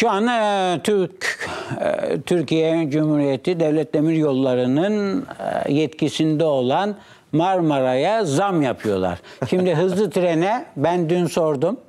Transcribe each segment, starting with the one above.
Şu an e, Türk e, Türkiye Cumhuriyeti Devlet Demir Yolları'nın e, yetkisinde olan Marmara'ya zam yapıyorlar. Şimdi hızlı trene ben dün sordum.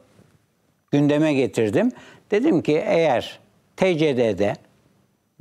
Gündeme getirdim. Dedim ki eğer TCD'de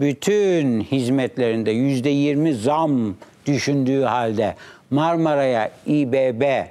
bütün hizmetlerinde yüzde yirmi zam düşündüğü halde Marmara'ya İBB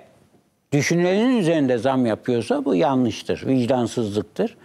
düşünülenin üzerinde zam yapıyorsa bu yanlıştır, vicdansızlıktır.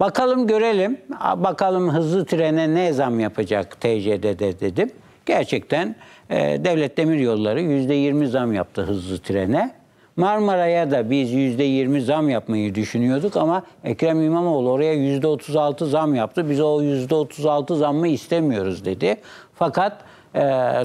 Bakalım görelim, bakalım hızlı trene ne zam yapacak TCD'de dedim. Gerçekten e, Devlet Demiryolları yüzde yirmi zam yaptı hızlı trene. Marmara'ya da biz yüzde yirmi zam yapmayı düşünüyorduk ama Ekrem İmamoğlu oraya yüzde otuz altı zam yaptı. Biz o yüzde otuz altı zammı istemiyoruz dedi. Fakat e,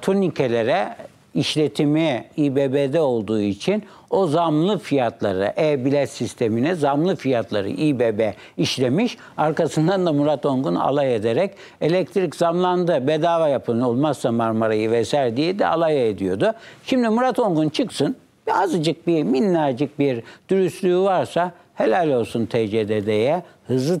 turnikelere işletimi İBB'de olduğu için o zamlı fiyatları e-bilet sistemine zamlı fiyatları İBB işlemiş. Arkasından da Murat Ongun alay ederek elektrik zamlandı bedava yapın olmazsa Marmara'yı vesaire diye de alay ediyordu. Şimdi Murat Ongun çıksın bir azıcık bir minnacık bir dürüstlüğü varsa helal olsun TCDD'ye. Hızlı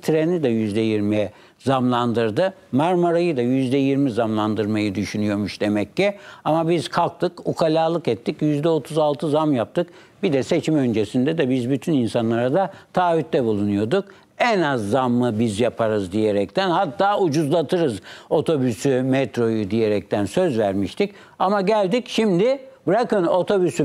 treni de %20'ye zamlandırdı. Marmara'yı da %20 zamlandırmayı düşünüyormuş demek ki. Ama biz kalktık, ukalalık ettik, %36 zam yaptık. Bir de seçim öncesinde de biz bütün insanlara da taahhütte bulunuyorduk. En az zammı biz yaparız diyerekten hatta ucuzlatırız otobüsü, metroyu diyerekten söz vermiştik. Ama geldik şimdi Bırakın otobüsü,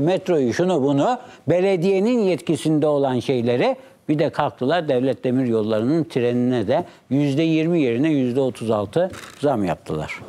metroyu, şunu bunu, belediyenin yetkisinde olan şeyleri bir de kalktılar devlet demir yollarının trenine de yüzde yirmi yerine yüzde otuz altı zam yaptılar.